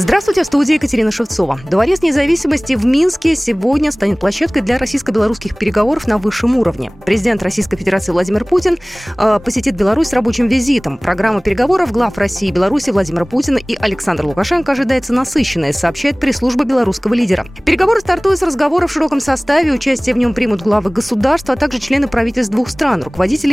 Здравствуйте, в студии Екатерина Шевцова. Дворец независимости в Минске сегодня станет площадкой для российско-белорусских переговоров на высшем уровне. Президент Российской Федерации Владимир Путин э, посетит Беларусь с рабочим визитом. Программа переговоров глав России и Беларуси Владимира Путина и Александра Лукашенко ожидается насыщенная, сообщает пресс-служба белорусского лидера. Переговоры стартуют с разговора в широком составе. Участие в нем примут главы государства, а также члены правительств двух стран, руководители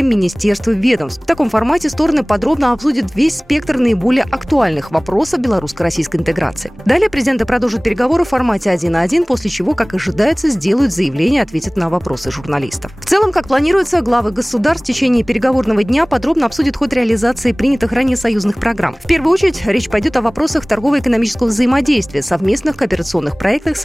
министерств и ведомств. В таком формате стороны подробно обсудят весь спектр наиболее актуальных вопросов белорусско-российской интеграции интеграции. Далее президенты продолжат переговоры в формате один на один, после чего, как ожидается, сделают заявление и ответят на вопросы журналистов. В целом, как планируется, главы государств в течение переговорного дня подробно обсудят ход реализации принятых ранее союзных программ. В первую очередь, речь пойдет о вопросах торгово-экономического взаимодействия, совместных кооперационных проектах с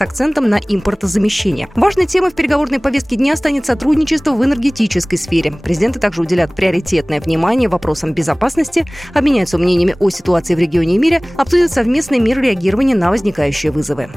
акцентом на импортозамещение. Важной темой в переговорной повестке дня станет сотрудничество в энергетической сфере. Президенты также уделят приоритетное внимание вопросам безопасности, обменяются мнениями о ситуации в регионе и мире, обсудят совместные меры реагирования на возникающие вызовы.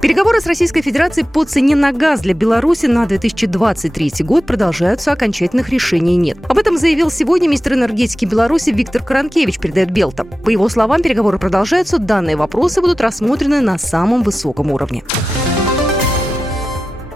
Переговоры с Российской Федерацией по цене на газ для Беларуси на 2023 год продолжаются, окончательных решений нет. Об этом заявил сегодня министр энергетики Беларуси Виктор Каранкевич, передает Белта. По его словам, переговоры продолжаются, данные вопросы будут рассмотрены на самом высоком уровне.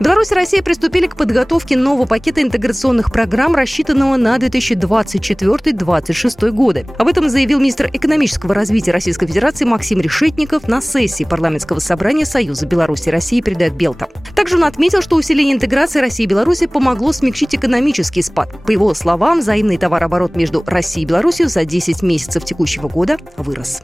Беларусь и Россия приступили к подготовке нового пакета интеграционных программ, рассчитанного на 2024-2026 годы. Об этом заявил министр экономического развития Российской Федерации Максим Решетников на сессии парламентского собрания Союза Беларуси и России, передает Белта. Также он отметил, что усиление интеграции России и Беларуси помогло смягчить экономический спад. По его словам, взаимный товарооборот между Россией и Беларусью за 10 месяцев текущего года вырос.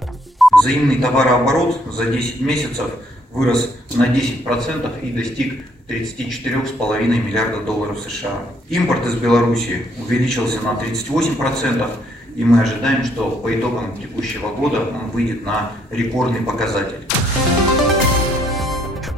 Взаимный товарооборот за 10 месяцев вырос на 10% и достиг 34,5 миллиарда долларов США. Импорт из Беларуси увеличился на 38%, и мы ожидаем, что по итогам текущего года он выйдет на рекордный показатель.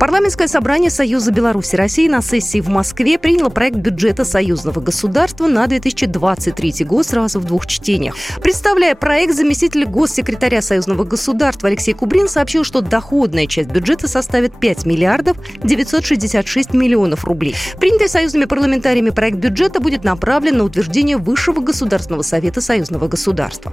Парламентское собрание Союза Беларуси России на сессии в Москве приняло проект бюджета союзного государства на 2023 год сразу в двух чтениях. Представляя проект, заместитель госсекретаря союзного государства Алексей Кубрин сообщил, что доходная часть бюджета составит 5 миллиардов 966 миллионов рублей. Принятый союзными парламентариями проект бюджета будет направлен на утверждение Высшего государственного совета союзного государства.